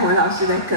杨文老师的歌。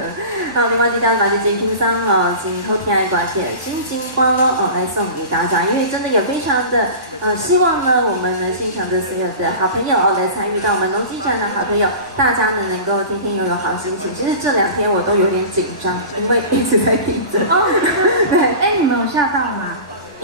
好，另外今天把这节听上哦，今后天爱挂起金金光喽哦，来送给大家，因为真的也非常的呃，希望呢，我们呢现场的所有的好朋友哦，来参与到我们农机展的好朋友，大家呢能够天天拥有好心情。其实这两天我都有点紧张，因为一直在地震。哦，对，哎，你们有吓到吗？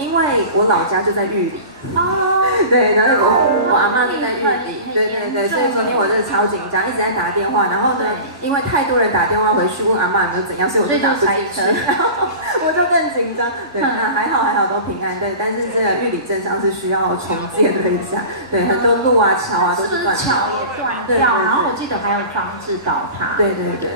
因为我老家就在玉里。哦。对，然后我我阿妈就在玉里，对对对，所以昨天我真的超紧张，一直在打电话，然后呢，因为太多人打电话回去问阿妈有没有怎样，所以我就打不进去，然后 我就更紧张。对，那还好还好都平安，对，但是这个玉里镇上是需要重建了一下，对，很多路啊桥啊都是断，桥也断掉，然后我记得还有房子倒塌，对对对，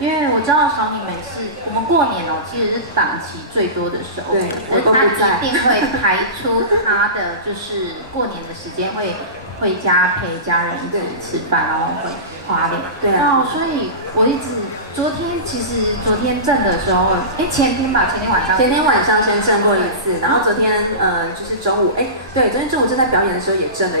因为我知道小米每次我们过年哦，其实是档期最多的时候，对，我都不在，一定会排出他的就是过年。的时间会回家陪家人一起吃饭，然后会花莲。对啊。所以我一直昨天其实昨天震的时候，哎前天吧，前天晚上。前天晚上先震过一次，然后昨天呃就是中午，哎对，昨天中午正在表演的时候也震了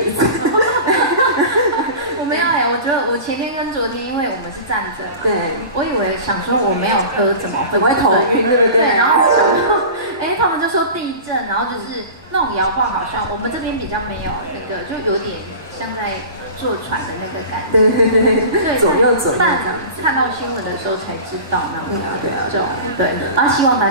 一次。我没有哎，我觉得我前天跟昨天，因为我们是站着，对，我以为想说我没有喝怎么会头晕，对不对？对，然后想到，哎，他们就说地震，然后就是那种摇晃，好像我们这边比较没有那个，就有点像在坐船的那个感觉，对对对，左右左右但看到新闻的时候才知道，那对啊对啊，这种对，然后希望大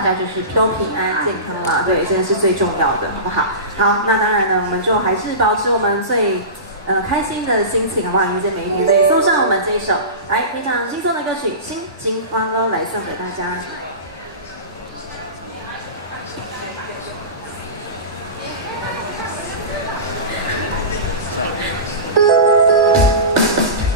家就是都平安健康啦，对，真的是最重要的，好不好？好，那当然呢，我们就还是保持我们最。呃，开心的心情好不好？迎接每一天，所以送上我们这一首来非常轻松的歌曲《心情欢乐》来送给大家。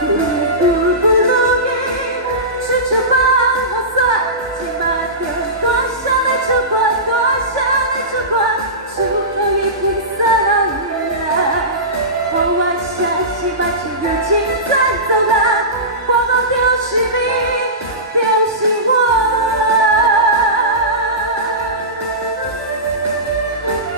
Thank you.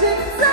着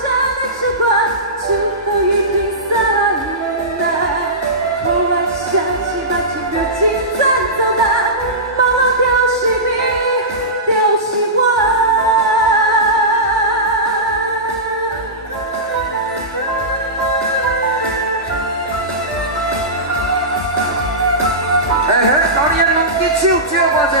找你的两只手借我一个，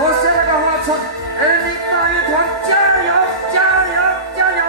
我先来个花出，下面大乐团加油加油加油！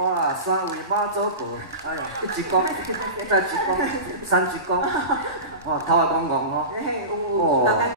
哇，三位马祖婆，哎呀，一鞠躬，再鞠躬，三鞠躬，哇，头发光光哦，哦。